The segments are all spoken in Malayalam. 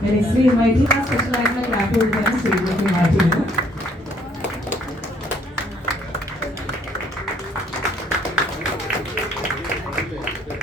నేను Shri Maithila specialized graphic design స్టూడియోకి మార్చాను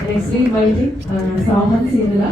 నేను శ్రీ మైథి సామన్ సీనుల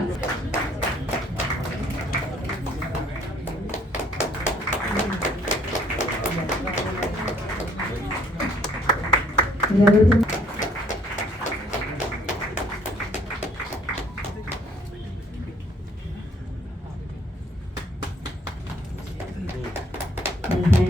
జరుగుతుంది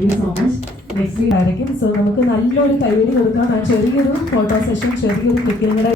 thank you so much next week ആയിരിക്കും. സോ നമുക്ക് നല്ലൊരു കൈവരി കൊടുക്കാം. ആ ചെറിയൊരു ഫോട്ടോ സെഷൻ ചെറിയൊരു ക്ലിക്കിംഗ് കൂടെ.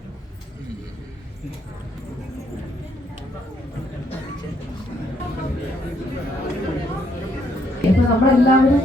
ഇപ്പൊ നമ്മളെല്ലാവരും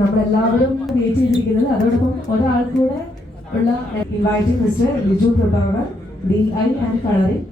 നമ്മളെല്ലാവരും വെയിറ്റ് ചെയ്തിരിക്കുന്നത് അതോടൊപ്പം ഒരാൾക്കൂടെ കൂടെ ഉള്ള inviting mister Liju Prabhakar D I and colouring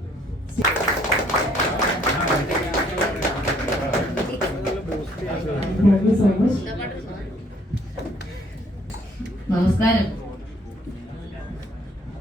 നമസ്കാരം.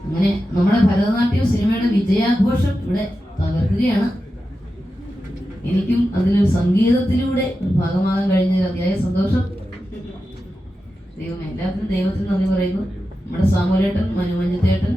അങ്ങനെ നമ്മുടെ ഭരതനാട്യം സിനിമയുടെ വിജയാഘോഷം ഇവിടെ തകർക്കുകയാണ്. എനിക്കും അതിലൊരു സംഗീതത്തിലൂടെ ഭാഗമാകാൻ കഴിഞ്ഞതിൽ അതിയായ സന്തോഷം. ദൈവം എല്ലാത്തിനും ദൈവത്തിന് നന്ദി പറയുന്നു. നമ്മുടെ സാമൂലേട്ടൻ മനുമഞ്ജത്തേട്ടൻ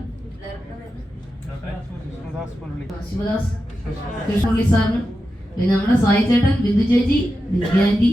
ശിവദാസ് കൃഷ്ണപള്ളി സാറിന്. പിന്നെ നമ്മുടെ സായി ചേട്ടൻ ബിന്ദു ചേച്ചി ദിവ്യാന്റി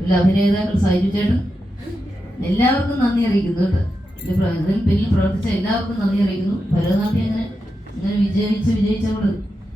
എല്ലാ അഭിനേതാക്കൾ സായിജു ചേട്ടൻ. എല്ലാവർക്കും നന്ദി അറിയിക്കുന്നു കേട്ടോ. ഇതിൽ പിന്നിൽ പ്രവർത്തിച്ച എല്ലാവർക്കും നന്ദി അറിയിക്കുന്നു. ഭരതനാട്യം ഇങ്ങനെ ഇങ്ങനെ വിജയിച്ച് വിജയിച്ചവൾ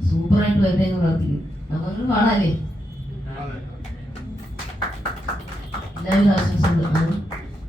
സൂപ്പറായിട്ട് വരട്ടെ എന്ന് പ്രാർത്ഥിക്കും നമ്മൾ കാണാല്ലേ എല്ലാവരും ആശംസകൾ.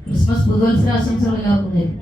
ക്രിസ്മസ് പുതുവത്സര ആശംസകൾ എല്ലാവർക്കും നേരും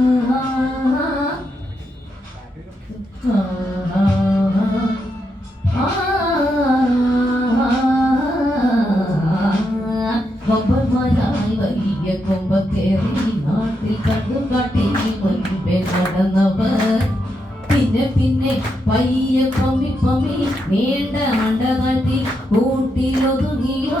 പയ്യെ പമ്മി പമ്മി നീണ്ട മണ്ട താഴ്ത്തി കൂട്ടിലൊതുങ്ങിയോ?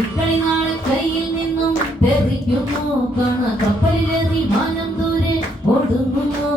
ഇക്കളി നാളെ കയ്യിൽ നിന്നും തെറിക്കുമോ കാണ കപ്പലിലേറി മാനം ദൂരെ ഓടുന്നുമോ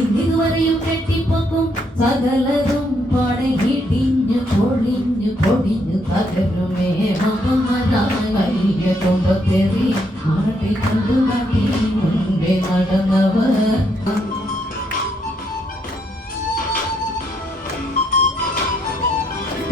ഇതുവരെയും കെട്ടിപ്പൊക്കും സകലതും പാടെ പൊളിഞ്ഞു പൊടിഞ്ഞു തകരുമേ മകമരായ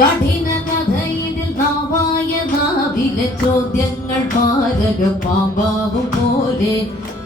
കഠിന കഥയിൽ നാവായ നാവിലെ ചോദ്യങ്ങൾ മാരക പാമ്പാവ് പോലെ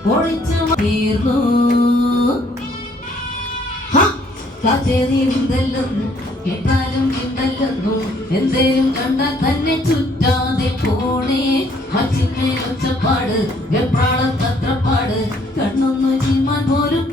ഒളിച്ചു തീർന്നു ഹ! കഥേറിയുണ്ടല്ലെന്നും കേട്ടാലും ഉണ്ടല്ലെന്നും എന്തേലും കണ്ടാൽ തന്നെ ചുറ്റാതെ പോണേ മച്ചിന്മേൽ ഒച്ചപ്പാട് വെപ്രാളം തത്രപ്പാട് കണ്ണൊന്നു ചീമാൻ പോലും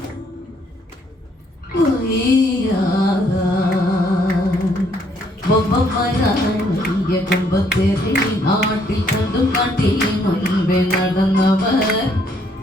ബൊമ്മമാരായ കുമ്പത്തേറി നാട്ടിൽ കണ്ടും കാട്ടി മുൻപേ നടന്നവർ.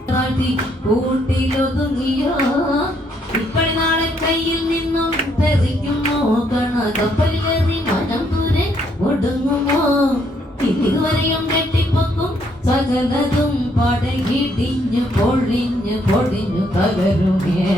കാട്ടി കൂട്ടിലൊതുങ്ങിയ ഇപ്പഴി നാളെ കയ്യിൽ നിന്നും തെറിക്കുമോ കണ കപ്പലിലേറി മനം ദൂരെ ഒടുങ്ങുമോ? ഇതുവരെയും കെട്ടിപ്പൊക്കും സകലതും പടകിടിഞ്ഞു പൊളിഞ്ഞു പൊടിഞ്ഞു തകരുമേ.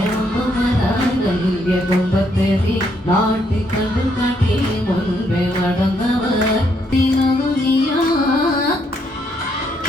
വലിയ കുമ്പത്തേറി നാട്ടിൽ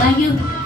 മുൻപേ നടന്നവർ താങ്ക് യു